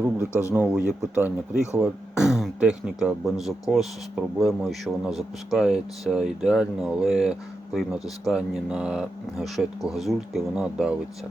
Рубрика знову є питання. Приїхала техніка бензокос з проблемою, що вона запускається ідеально, але при натисканні на гашетку газульки вона давиться.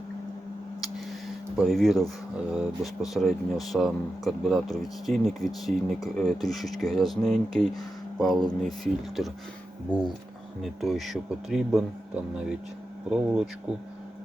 Перевірив е, безпосередньо сам карбюратор відстійник, відстійник е, трішечки грязненький, паливний фільтр був не той, що потрібен. Там навіть проволочку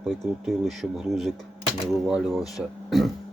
прикрутили, щоб грузик не вивалювався.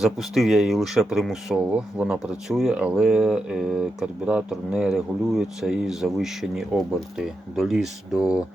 Запустив я її лише примусово, вона працює, але е, карбюратор не регулюється і завищені оберти. Доліз до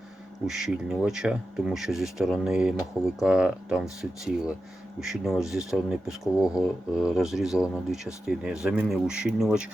ущільнювача, тому що зі сторони маховика там все ціле. Ущільнювач зі сторони пускового е, розрізало на дві частини. Замінив ущільнювач.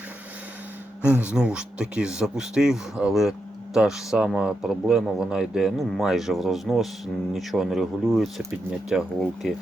Знову ж таки запустив, але та ж сама проблема, вона йде ну, майже в рознос, нічого не регулюється, підняття голки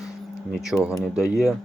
нічого не дає.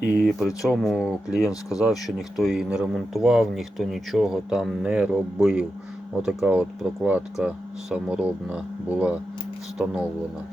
І при цьому клієнт сказав, що ніхто її не ремонтував, ніхто нічого там не робив. Отака от прокладка саморобна була встановлена.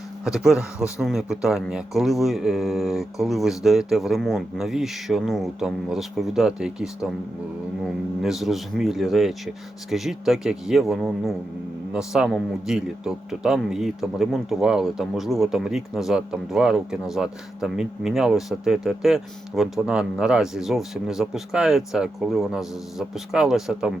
А тепер основне питання. Коли ви, е, коли ви здаєте в ремонт, навіщо ну, там, розповідати якісь там е, ну, незрозумілі речі? Скажіть так, як є, воно ну, на самому ділі. Тобто там її там ремонтували, там, можливо, там рік назад, там два роки назад, там мінялося те, те, те. От вона наразі зовсім не запускається. Коли вона запускалася там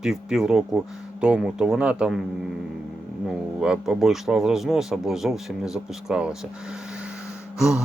пів, півроку тому, то вона там ну, або йшла в рознос, або зовсім не запускалася.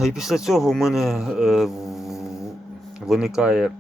І після цього в мене е, виникає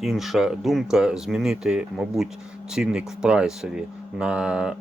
інша думка змінити, мабуть, цінник в прайсові на е,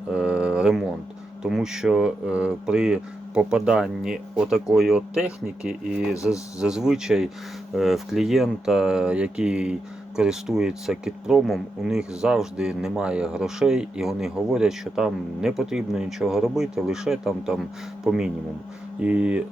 ремонт. Тому що е, при попаданні отакої от техніки і зазвичай е, в клієнта, який користується кітпромом, у них завжди немає грошей, і вони говорять, що там не потрібно нічого робити, лише там, там по мінімуму. І,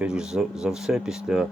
е, за, за все, після,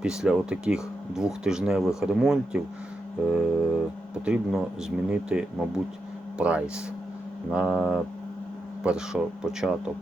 після отаких двохтижневих ремонтів е, потрібно змінити, мабуть, прайс на першопочаток,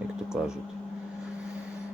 як то кажуть.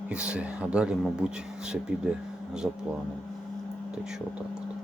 І все. А далі, мабуть, все піде за планом. Так що отак. от.